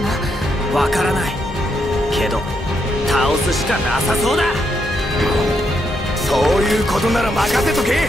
のわからない。けど倒すしかなさそうだ。そういうことなら任せとけ。